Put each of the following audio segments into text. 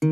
लख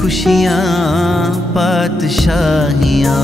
खुशियाँ पातशाहियाँ।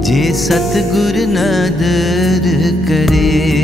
जे सतगुर नदर करे।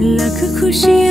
लख खुशियाँ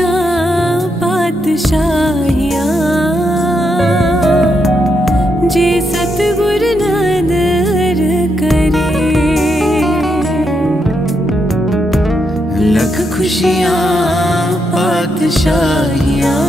लख खुशियाँ पातशाहियाँ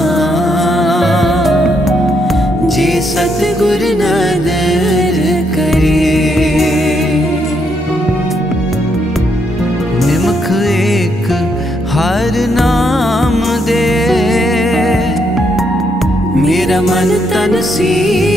जे सतगुर नदर करे निमख एक हर नाम दे मेरा मन तन शीतल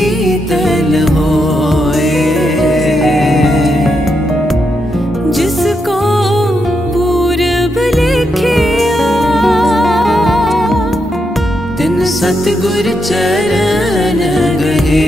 सतगुर चरण गए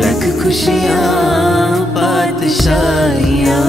लख खुशियाँ पातशाहियाँ।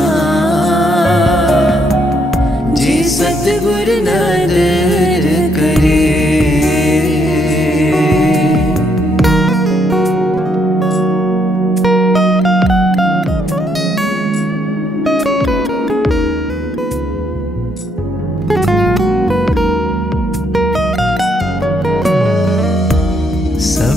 जी सतगुर नदर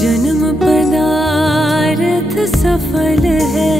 जन्म पलारथ सफल है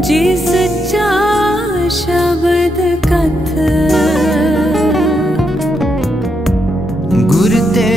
जि सच्चा शब्द कथ गुरुते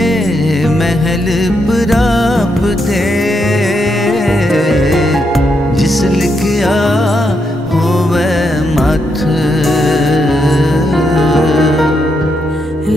महल बाते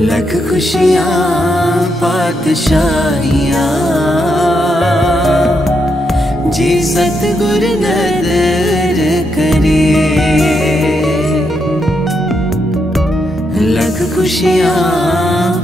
लख खुशियाँ पातशाहियाँ। जी सतगुर नदर करे। लख खुशियाँ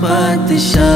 पातशाह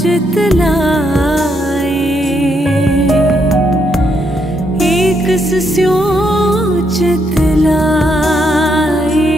स्यों चित एक स्यों चित लाए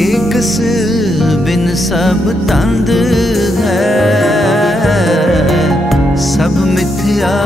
एकस बिन सब तंद है, सब मिथ्या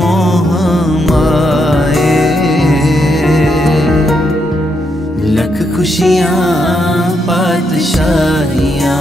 मोह माए। लख खुशियाँ पातशाहियाँ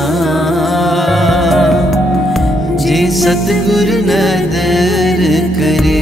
सतगुर नदर करे।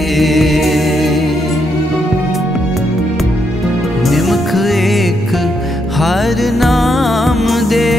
निमख एक हर नाम दे।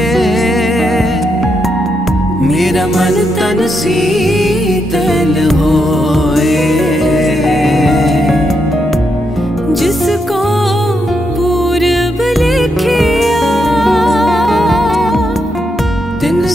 मेरा मन तन शीतल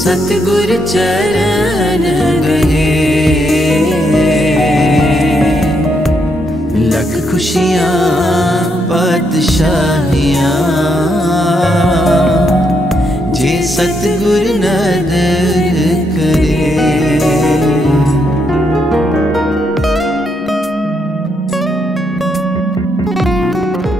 सतगुर चरण गए। लख खुशियाँ पातशाहियाँ जे सतगुर नदर करे।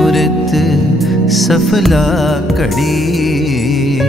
ਮੂਰਤ ਸਫਲਾ ਘੜੀ।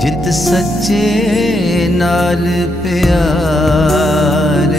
ਜਿਤ ਸੱਚੇ ਨਾਲ ਪਿਆਰ।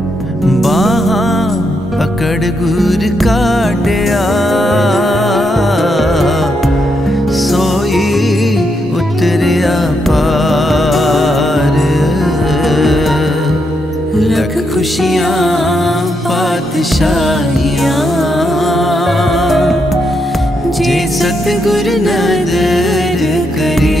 जे सतगुर नज़र करे।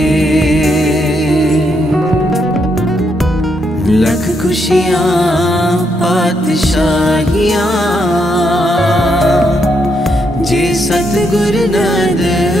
लख खुशियाँ पातशाहियाँ जे सतगुर नज़र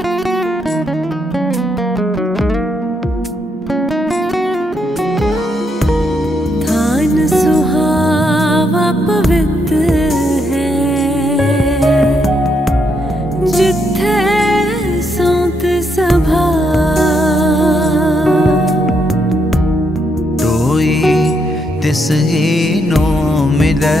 हसीनों मिले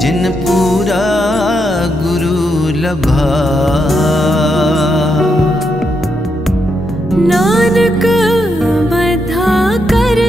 जिन पूरा गुरु लभा। नानक बधा कर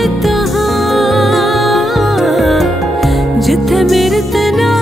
जिथ मिरतना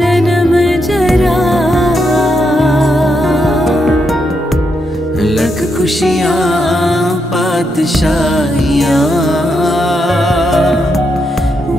जन्म जरा। लख खुशियाँ, पातशाहियाँ।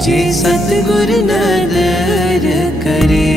जे सतगुर नज़र करे।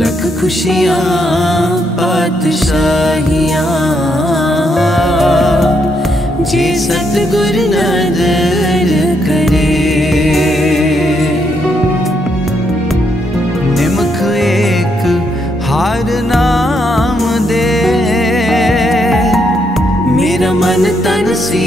लख खुशियाँ पातशाहियाँ जे सतगुर नज़र करे। निमख एक हार नाम दे। मेरा मन तन सी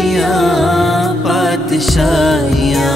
खुशियाँ पातशाहियाँ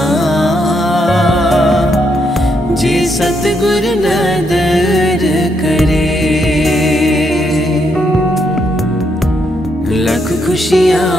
जे सतगुर नदर करे। लख खुशियाँ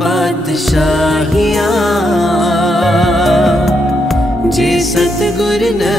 पातशाहियाँ जे सतगुर नदर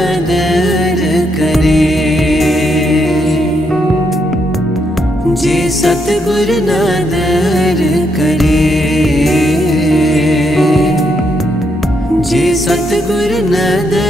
सतगुर नदर